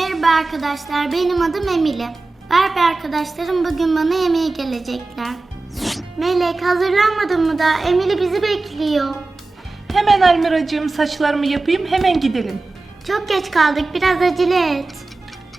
Merhaba arkadaşlar, benim adım Emily. Barbie arkadaşlarım bugün bana yemeğe gelecekler. Melek hazırlanmadın mı da? Emily bizi bekliyor. Hemen Almiracığım saçlarımı yapayım hemen gidelim. Çok geç kaldık, biraz acele et.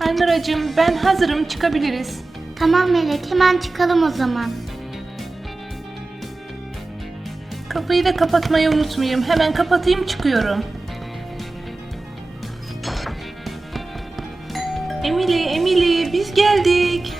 Almiracığım ben hazırım çıkabiliriz. Tamam Melek, hemen çıkalım o zaman. Kapıyı da kapatmayı unutmayayım. Hemen kapatayım çıkıyorum. Emily, Emily biz geldik.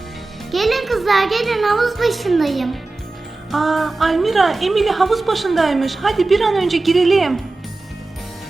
Gelin kızlar, gelin havuz başındayım. Aa, Almira, Emily havuz başındaymış. Hadi bir an önce girelim.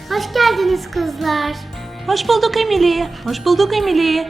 Hoş geldiniz kızlar. Hoş bulduk Emily. Hoş bulduk Emily.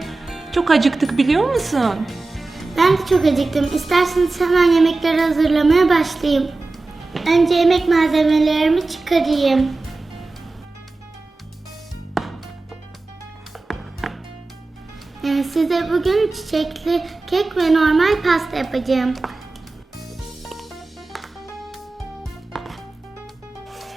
Çok acıktık biliyor musun? Ben de çok acıktım. İsterseniz hemen yemekleri hazırlamaya başlayayım. Önce yemek malzemelerimi çıkarayım. Ee, size bugün çiçekli kek ve normal pasta yapacağım.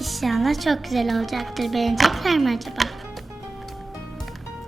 İnşallah çok güzel olacaktır. Beğenecekler mi acaba?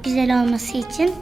Güzel olması için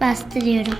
bastırıyorum.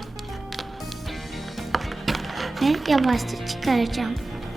Ve yavaşça çıkaracağım.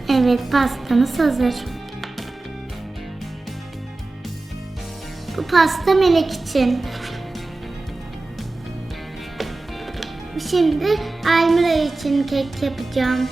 Evet pastamız hazır. Bu pasta melek için. Şimdi Almira için kek yapacağım.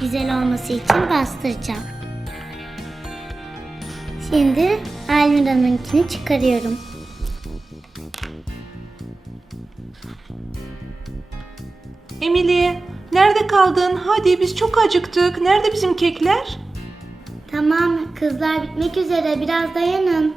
Güzel olması için bastıracağım. Şimdi Almira'nınkini çıkarıyorum. Emily, nerede kaldın? Hadi biz çok acıktık. Nerede bizim kekler? Tamam kızlar bitmek üzere biraz dayanın.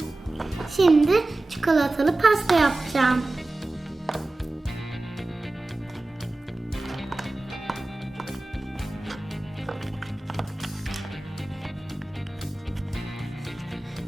Şimdi çikolatalı pasta yapacağım.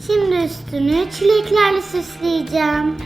Şimdi üstünü çileklerle süsleyeceğim.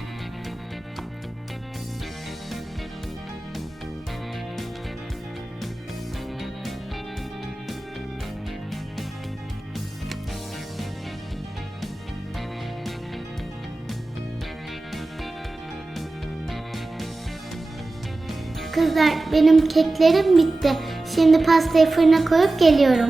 Kızlar benim keklerim bitti. Şimdi pastayı fırına koyup geliyorum.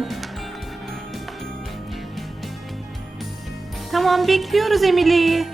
Tamam bekliyoruz Emily'yi.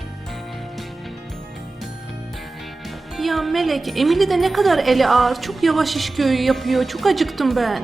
Ya Melek, Emily de ne kadar eli ağır. Çok yavaş iş köyü yapıyor. Çok acıktım ben.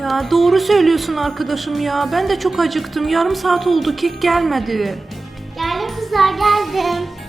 Ya doğru söylüyorsun arkadaşım ya. Ben de çok acıktım. Yarım saat oldu kek gelmedi. Geldim kızlar geldim.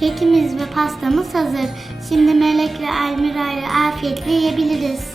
Kekimiz ve pastamız hazır. Şimdi Melek ve Almira ile afiyetle yiyebiliriz.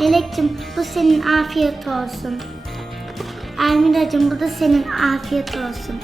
Melek'cim bu senin afiyet olsun. Almira'cım bu da senin afiyet olsun.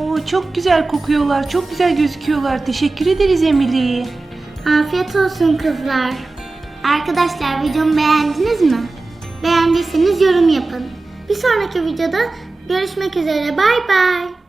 Oo çok güzel kokuyorlar. Çok güzel gözüküyorlar. Teşekkür ederiz Emily. Afiyet olsun kızlar. Arkadaşlar videomu beğendiniz mi? Beğendiyseniz yorum yapın. Bir sonraki videoda görüşmek üzere. Bay bay.